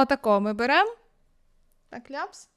Отако ми беремо. Так, ляпс.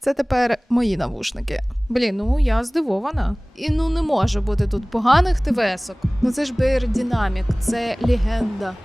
Це тепер мої навушники. Блін, ну я здивована. І ну не може бути тут поганих ТВСок. Ну це ж BR Dynamic, це легенда.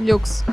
Люкс.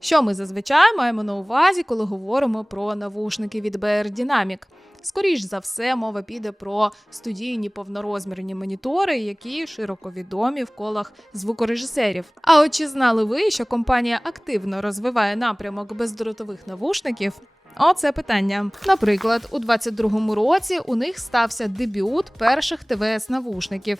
Що ми зазвичай маємо на увазі, коли говоримо про навушники від BR Dynamic? Скоріш за все, мова піде про студійні повнорозмірні монітори, які широко відомі в колах звукорежисерів. А от чи знали ви, що компанія активно розвиває напрямок бездротових навушників? Оце питання. Наприклад, у 22-му році у них стався дебют перших ТВС навушників,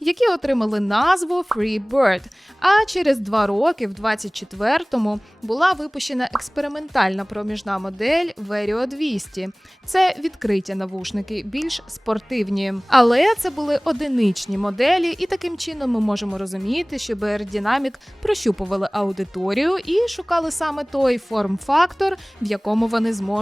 які отримали назву Freebird. А через два роки, в 24-му, була випущена експериментальна проміжна модель Vario 200. Це відкриті навушники, більш спортивні. Але це були одиничні моделі, і таким чином ми можемо розуміти, що BR Dynamic прощупували аудиторію і шукали саме той форм-фактор, в якому вони зможуть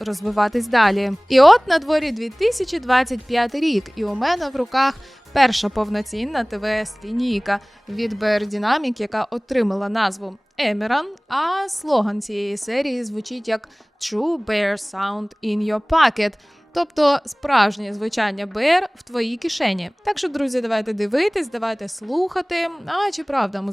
розвиватись далі. І от на дворі 2025 рік, і у мене в руках перша повноцінна ТВС лінійка від BR Dynamic, яка отримала назву Emeran, а слоган цієї серії звучить як True Bear Sound in your pocket. Тобто справжнє звучання BR в твоїй кишені. Так що, друзі, давайте дивитись, давайте слухати. А чи правда ми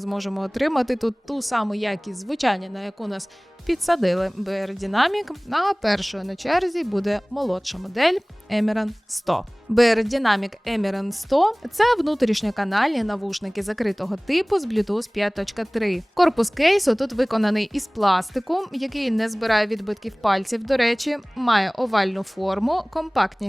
зможемо отримати тут ту саму якість звучання, на яку нас підсадили BR Dynamic, а першою на черзі буде молодша модель Emeran 100. BR Dynamic Emeran 100 – це внутрішньоканальні навушники закритого типу з Bluetooth 5.3. Корпус кейсу тут виконаний із пластику, який не збирає відбитків пальців. До речі, має овальну форму, компактні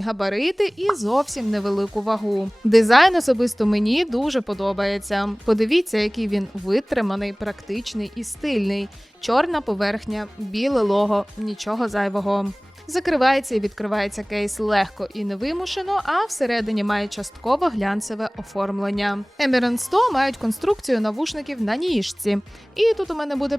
габарити і зовсім невелику вагу. Дизайн особисто мені дуже подобається. Подивіться, який він витриманий, практичний і стильний. Чорна поверхня, біле лого, нічого зайвого. Закривається і відкривається кейс легко і невимушено, а всередині має частково глянцеве оформлення. Emerald 100 мають конструкцію навушників на ніжці. І тут у мене буде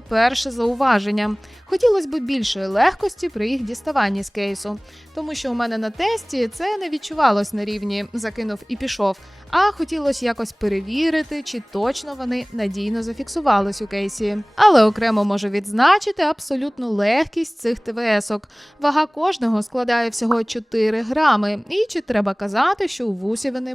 перше зауваження. Хотілося б більшої легкості при їх діставанні з кейсу, тому що у мене на тесті це не відчувалось на рівні закинув і пішов. А хотілося якось перевірити, чи точно вони надійно зафіксувались у кейсі. Але окремо можу відзначити абсолютну легкість цих ТВСок. Вага кожного складає всього 4 грами, і чи треба казати, що у вусі вони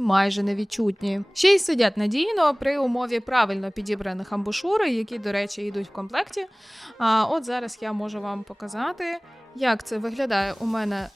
майже невідчутні. Ще й сидять надійно при умові правильно підібраних амбушури, які, до речі, йдуть в комплекті. А от зараз я можу вам показати, як це виглядає у мене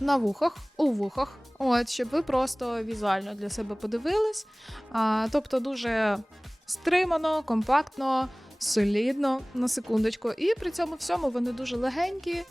на вухах, у вухах. От, щоб ви просто візуально для себе подивились. А, тобто дуже стримано, компактно, солідно, на секундочку. І при цьому всьому вони дуже легенькі,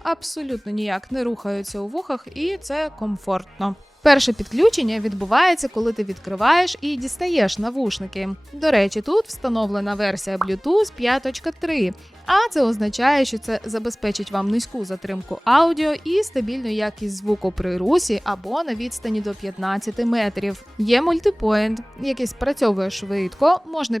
абсолютно ніяк не рухаються у вухах, і це комфортно. Перше підключення відбувається, коли ти відкриваєш і дістаєш навушники. До речі, тут встановлена версія Bluetooth 5.3, а це означає, що це забезпечить вам низьку затримку аудіо і стабільну якість звуку при русі або на відстані до 15 метрів. Є мультипоінт, який спрацьовує швидко, можна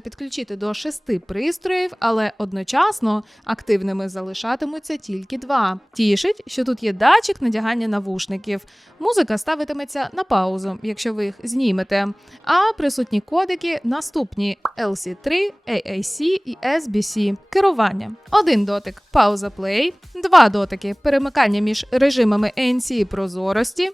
підключити до 6 пристроїв, але одночасно активними залишатимуться тільки два. Тішить, що тут є датчик надягання навушників. Музика ставитиметься на паузу, якщо ви їх знімете. А присутні кодики наступні: LC3, AAC і SBC. Керування. Один дотик пауза плей, два дотики перемикання між режимами ANC і прозорості.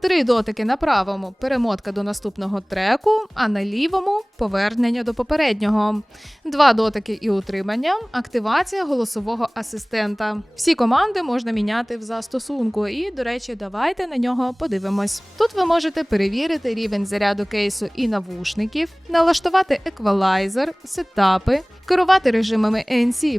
Три дотики на правому перемотка до наступного треку, а на лівому повернення до попереднього. Два дотики і утримання, активація голосового асистента. Всі команди можна міняти в застосунку. І, до речі, давайте на нього подивимось. Тут ви можете перевірити рівень заряду кейсу і навушників, налаштувати еквалайзер, сетапи, керувати режимами ANC і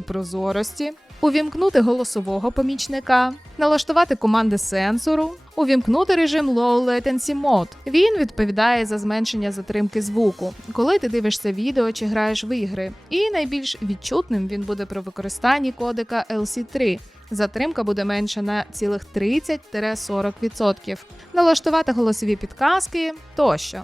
прозорості. Увімкнути голосового помічника, налаштувати команди сенсору, увімкнути режим Low Latency Mode. Він відповідає за зменшення затримки звуку, коли ти дивишся відео чи граєш в ігри. І найбільш відчутним він буде при використанні кодека LC3. Затримка буде менша на цілих 30-40%. Налаштувати голосові підказки тощо.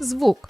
Звук.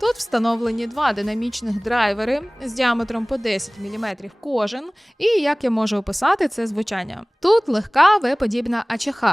Тут встановлені два динамічних драйвери з діаметром по 10 мм кожен, і як я можу описати це звучання. Тут легка В-подібна АЧХ,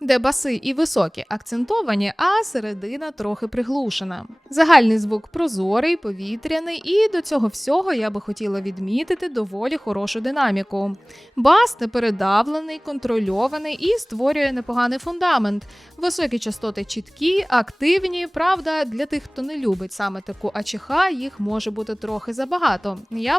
де баси і високі акцентовані, а середина трохи приглушена. Загальний звук прозорий, повітряний, і до цього всього я би хотіла відмітити доволі хорошу динаміку. Бас не передавлений, контрольований і створює непоганий фундамент. Високі частоти чіткі, активні. Правда, для тих, хто не любить саме таку чиха їх може бути трохи забагато. Я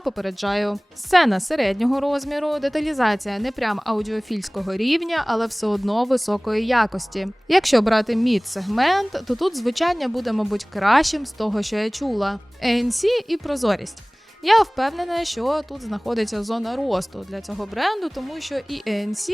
попереджаю. Сцена середнього розміру, деталізація не прям аудіофільського рівня, але все одно високої якості. Якщо брати мід сегмент, то тут звучання буде, мабуть, кращим з того, що я чула. ANC і прозорість. Я впевнена, що тут знаходиться зона росту для цього бренду, тому що і ANC,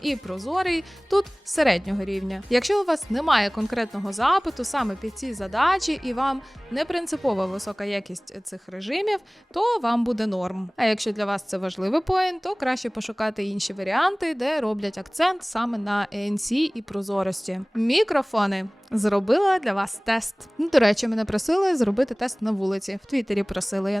і прозорий тут середнього рівня. Якщо у вас немає конкретного запиту саме під ці задачі, і вам не принципова висока якість цих режимів, то вам буде норм. А якщо для вас це важливий поінт, то краще пошукати інші варіанти, де роблять акцент саме на ANC і прозорості. Мікрофони. Зробила для вас тест. Ну, До речі, мене просили зробити тест на вулиці. В Твіттері просили, я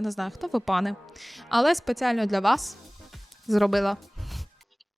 не знаю, хто ви пане. Але спеціально для вас зробила.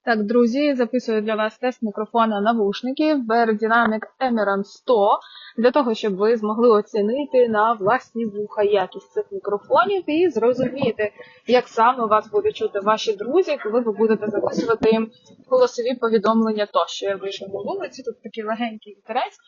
Так, друзі, записую для вас тест мікрофона навушників Bear Dynamic Emerald 100 для того, щоб ви змогли оцінити на власні вуха якість цих мікрофонів і зрозуміти, як саме вас будуть чути ваші друзі, коли ви будете записувати їм голосові повідомлення тощо. Я вийшов на вулиці, тут такий легенький вітерець.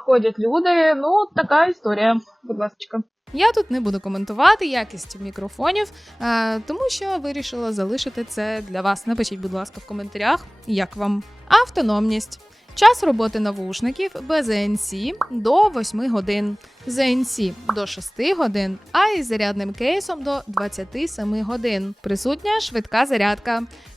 Ходять люди. Ну, така історія, будь ласка. Я тут не буду коментувати якість мікрофонів, е, тому що вирішила залишити це для вас. Напишіть, будь ласка, в коментарях, як вам. Автономність. Час роботи навушників без ANC до 8 годин, з ANC до 6 годин, а із зарядним кейсом до 27 годин. Присутня швидка зарядка.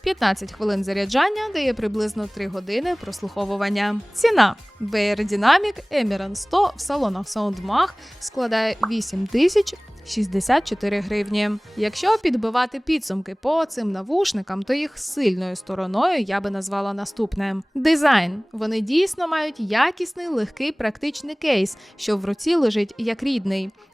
15 хвилин заряджання дає приблизно 3 години прослуховування. Ціна BR Dynamic Emerald 100 в салонах SoundMag складає 8 тисяч 64 гривні. Якщо підбивати підсумки по цим навушникам, то їх сильною стороною я би назвала наступне: дизайн. Вони дійсно мають якісний, легкий, практичний кейс, що в руці лежить як рідний.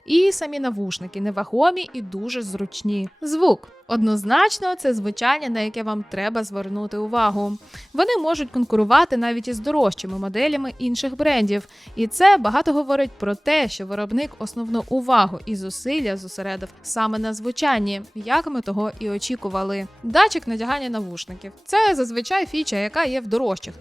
І самі навушники невагомі і дуже зручні. Звук. Однозначно, це звучання, на яке вам треба звернути увагу. Вони можуть конкурувати навіть із дорожчими моделями інших брендів, і це багато говорить про те, що виробник основну увагу і зусилля зосередив саме на звучанні, як ми того і очікували. Датчик надягання навушників це зазвичай фіча, яка є в дорожчих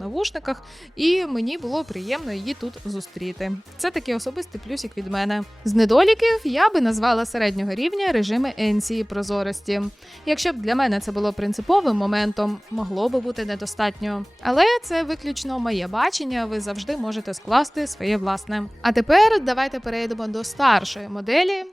навушниках, і мені було приємно її тут зустріти. Це такий особистий плюсик від мене. З недоліків я би назвала середнього рівня режими ANC прозорості. Якщо б для мене це було принциповим моментом, могло би бути недостатньо. Але це виключно моє бачення. Ви завжди можете скласти своє власне. А тепер давайте перейдемо до старшої моделі.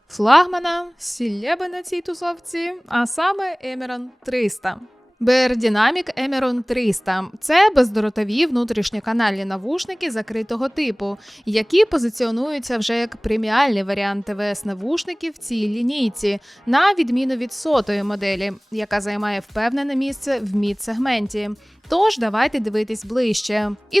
Флагмана сілєби на цій тусовці, а саме Emeron 300. BR Dynamic Emeron 300 – це бездротові внутрішньоканальні навушники закритого типу, які позиціонуються вже як преміальний варіант ТВС навушників в цій лінійці, на відміну від сотої моделі, яка займає впевнене місце в мід-сегменті. Тож давайте дивитись ближче. І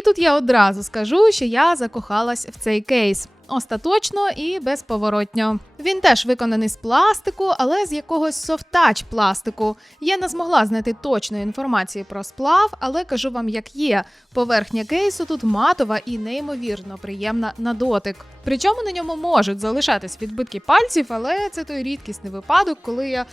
тут я одразу скажу, що я закохалась в цей кейс. Остаточно і безповоротньо. Він теж виконаний з пластику, але з якогось софтач пластику. Я не змогла знайти точної інформації про сплав, але кажу вам, як є. Поверхня кейсу тут матова і неймовірно приємна на дотик. Причому на ньому можуть залишатись відбитки пальців, але це той рідкісний випадок, коли я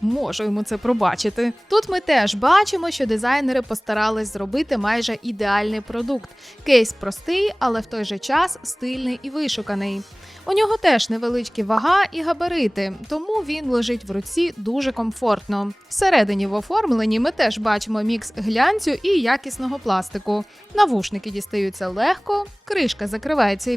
можу йому це пробачити. Тут ми теж бачимо, що дизайнери постарались зробити майже ідеальний продукт. Кейс простий, але в той же час стильний і вишуканий. У нього теж невеличкі вага і габарити, тому він лежить в руці дуже комфортно. Всередині в оформленні ми теж бачимо мікс глянцю і якісного пластику. Навушники дістаються легко, кришка закривається і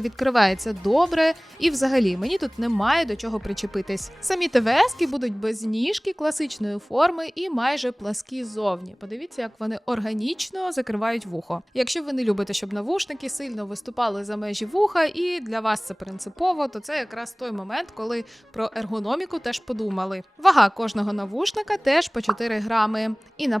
відкривається добре, і взагалі мені тут немає до чого причепитись. Самі ТВСки будуть без ніжки класичної форми і майже пласкі зовні. Подивіться, як вони органічно закривають вухо. Якщо ви не любите, щоб навушники сильно виступали за межі вуха, і для вас це принципово. Розумово, то це якраз той момент, коли про ергономіку теж подумали. Вага кожного навушника теж по 4 грами. І на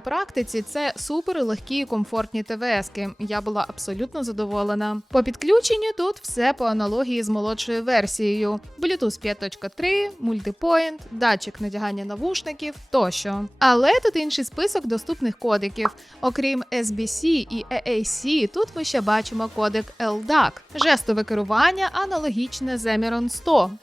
практиці це супер легкі і комфортні ТВСки. Я була абсолютно задоволена. По підключенню тут все по аналогії з молодшою версією: Bluetooth 5.3, мультипоінт, датчик надягання навушників тощо. Але тут інший список доступних кодиків. Окрім SBC і EAC, тут ми ще бачимо кодик LDAC. Жестове керування аналогічне Zemiron 100.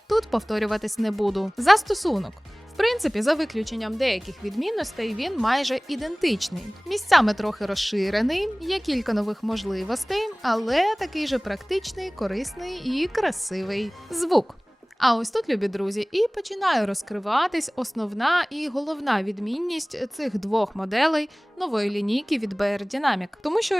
Тут повторюватись не буду. Застосунок. В принципі, за виключенням деяких відмінностей, він майже ідентичний. Місцями трохи розширений, є кілька нових можливостей, але такий же практичний, корисний і красивий звук. А ось тут, любі друзі, і починає розкриватись основна і головна відмінність цих двох моделей нової лінійки від BR Dynamic. Тому що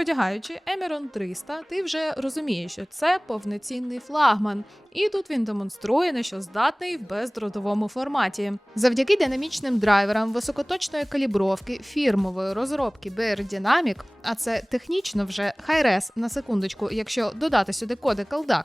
одягаючи Emeron 300, ти вже розумієш, що це повноцінний флагман, і тут він демонструє, на що здатний в бездротовому форматі. Завдяки динамічним драйверам високоточної калібровки фірмової розробки BR Dynamic, а це технічно вже Hi-Res, на секундочку, якщо додати сюди кодек LDAC,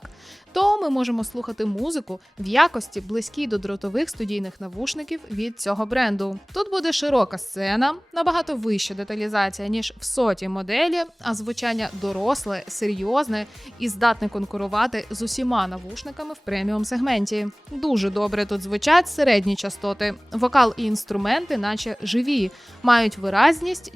то ми можемо слухати музику в якості близькій до дротових студійних навушників від цього бренду. Тут буде широка сцена, набагато вища деталізація ніж в соті моделі, а звучання доросле, серйозне і здатне конкурувати з усіма навушниками в преміум сегменті. Дуже добре тут звучать середні частоти. Вокал і інструменти, наче живі, мають виразність,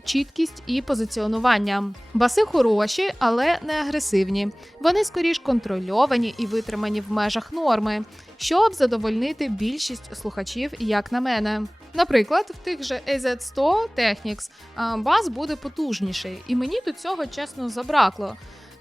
чіткість і позиціонування. Баси хороші, але не агресивні. Вони скоріш контрольовані і витримані в межах норми, щоб задовольнити більшість слухачів, як на мене. Наприклад, в тих же AZ100 Technics бас буде потужніший, і мені до цього чесно забракло.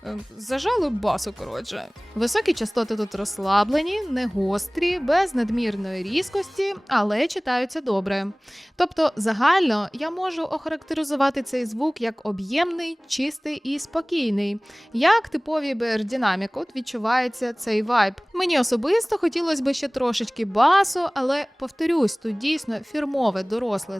Е, Зажали басу, коротше. Високі частоти тут розслаблені, не гострі, без надмірної різкості, але читаються добре. Тобто, загально я можу охарактеризувати цей звук як об'ємний, чистий і спокійний. Як типові BR Dynamic, от відчувається цей вайб. Мені особисто хотілося б ще трошечки басу, але повторюсь, тут дійсно фірмове доросле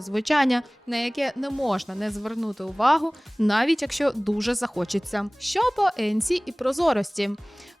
звучання, на яке не можна не звернути увагу, навіть якщо дуже захочеться. Що по NC і прозорості.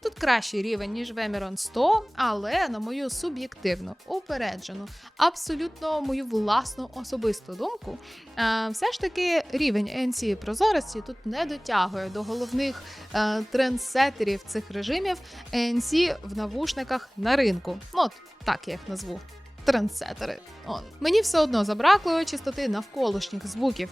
Тут кращий рівень, ніж в Emeron 100, але на мою суб'єктивну, упереджену, абсолютно мою власну особисту думку, е, все ж таки рівень NC прозорості тут не дотягує до головних е, трендсетерів цих режимів NC в навушниках на ринку. Ну, от так я їх назву. Трендсетери. Он. Мені все одно забракло чистоти навколишніх звуків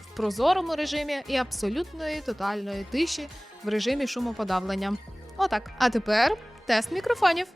в прозорому режимі і абсолютної тотальної тиші в режимі шумоподавлення. Отак. А тепер тест мікрофонів.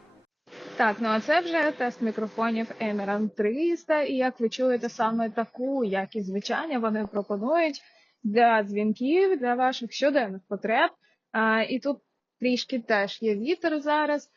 Так, ну а це вже тест мікрофонів Emeron 300, і як ви чуєте, саме таку якість звучання вони пропонують для дзвінків, для ваших щоденних потреб. А, і тут трішки теж є вітер зараз,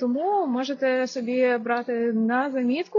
тому можете собі брати на замітку,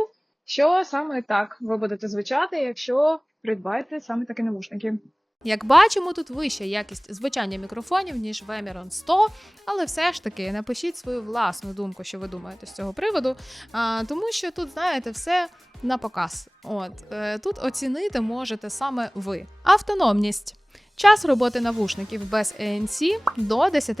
що саме так ви будете звучати, якщо придбаєте саме такі навушники. Як бачимо, тут вища якість звучання мікрофонів, ніж в Emeron 100, але все ж таки напишіть свою власну думку, що ви думаєте з цього приводу. А, тому що тут, знаєте, все на показ. От е, тут оцінити можете саме ви. Автономність. Час роботи навушників без ANC до 10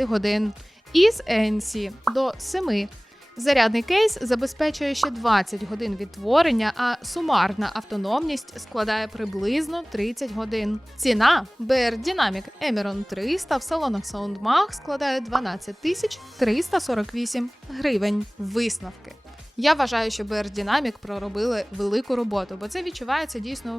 годин, із ANC до 7. Зарядний кейс забезпечує ще 20 годин відтворення, а сумарна автономність складає приблизно 30 годин. Ціна BR Dynamic Emeron 300 в салонах SoundMag складає 12 тисяч 348 гривень. Висновки. Я вважаю, що BR Dynamic проробили велику роботу, бо це відчувається дійсно у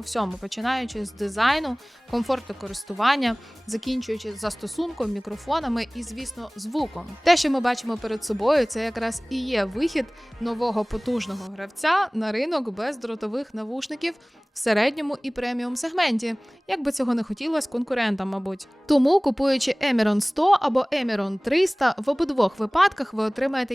всьому, починаючи з дизайну, комфорту користування, закінчуючи застосунком, мікрофонами і, звісно, звуком. Те, що ми бачимо перед собою, це якраз і є вихід нового потужного гравця на ринок бездротових навушників в середньому і преміум сегменті. Як би цього не хотілося конкурентам, мабуть. Тому, купуючи емірон 100 або емірон 300, в обидвох випадках ви отримаєте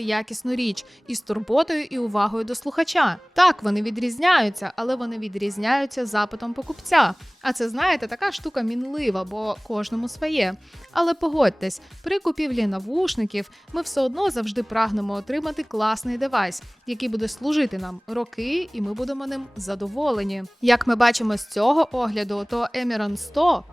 якісну річ із турботою і увагою до слухача. Так, вони відрізняються, але вони відрізняються запитом покупця. А це, знаєте, така штука мінлива, бо кожному своє. Але погодьтесь, при купівлі навушників ми все одно завжди прагнемо отримати класний девайс, який буде служити нам роки, і ми будемо ним задоволені. Як ми бачимо з цього огляду, то Emiron 100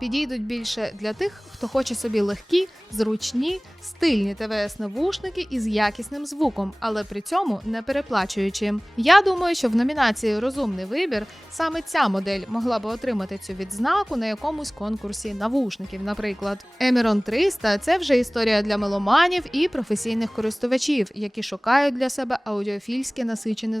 підійдуть більше для тих, хто хоче собі легкі, зручні, стильні ТВС-навушники із якісним звуком, але при цьому не переплачуючи. Я думаю, що в номінації Розумний вибір саме ця модель могла би отримати цю відзнаку на якомусь конкурсі навушників, наприклад. Емірон 300 – це вже історія для меломанів і професійних користувачів, які шукають для себе аудіофільське насичене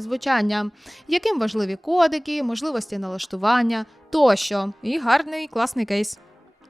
звучання, яким важливі кодики, можливості налаштування тощо. І гарний класний кейс.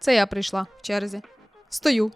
Це я прийшла в черзі. Стою.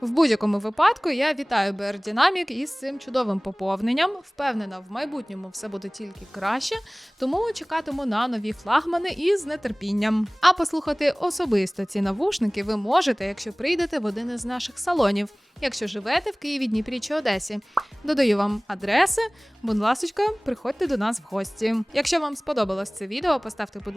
В будь-якому випадку я вітаю BR Dynamic із цим чудовим поповненням. Впевнена, в майбутньому все буде тільки краще, тому чекатиму на нові флагмани із нетерпінням. А послухати особисто ці навушники ви можете, якщо прийдете в один із наших салонів, якщо живете в Києві, Дніпрі чи Одесі. Додаю вам адреси. Будь ласка, приходьте до нас в гості. Якщо вам сподобалось це відео, поставте, будь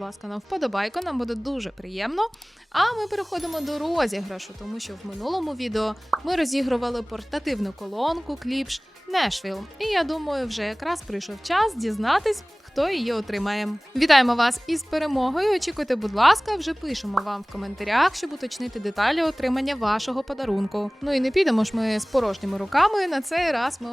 ласка, на вподобайку, нам буде дуже приємно. А ми переходимо до розіграшу, тому що в минулому відео ми розігрували портативну колонку Кліпш Нешвіл. І я думаю, вже якраз прийшов час дізнатись, хто її отримає. Вітаємо вас із перемогою. Очікуйте, будь ласка, вже пишемо вам в коментарях, щоб уточнити деталі отримання вашого подарунку. Ну і не підемо ж ми з порожніми руками. На цей раз ми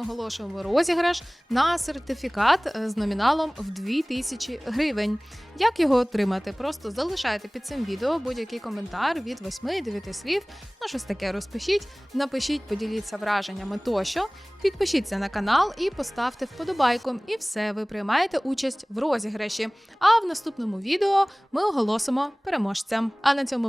оголошуємо розіграш на сертифікат е, з номіналом в 2000 гривень. Як його отримати? Просто залишайте під цим відео будь-який коментар від 8-9 слів. Ну, щось таке розпишіть, напишіть, поділіться враженнями тощо. Підпишіться на канал і поставте вподобайку. І все, ви приймаєте участь в розіграші. А в наступному відео ми оголосимо переможця. А на цьому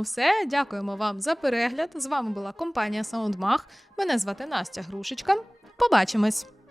все. Дякуємо вам за перегляд. З вами була компанія SoundMag. Мене звати Настя Грушечка. Побачимось!